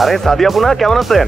আরে সাদি আপু না কেমন আছেন?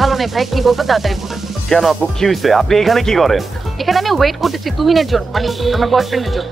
ভালো নেই ভাই কি বলব তাড়াতাড়ি বলুন। কেন আপু কি হয়েছে আপনি এখানে কি করেন? এখানে আমি ওয়েট করতেছি তুহিনের জন্য মানে আমার বয়ফ্রেন্ডের জন্য।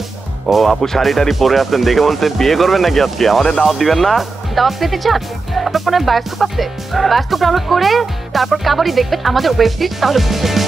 ও আপু শাড়ি টাড়ি পরে আসছেন দেখে বলছে বিয়ে করবেন নাকি আজকে? আমাদের দাওয়াত দিবেন না? দাওয়াত পেতে চান? আপনার ফোনে বায়োস্কোপ আছে? বায়োস্কোপ ডাউনলোড করে তারপর কাবাডি দেখবেন আমাদের ওয়েব সিরিজ তাহলে বুঝবেন।